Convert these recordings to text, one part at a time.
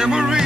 Memories,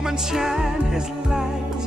Lawman shine his light,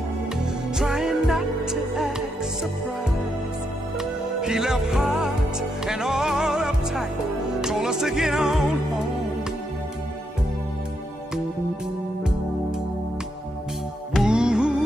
trying not to act surprised. He left hot and all uptight, told us to get on home. Ooh,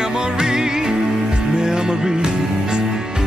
memories, memories,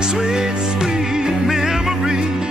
sweet, sweet memories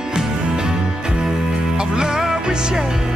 of love we shared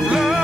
love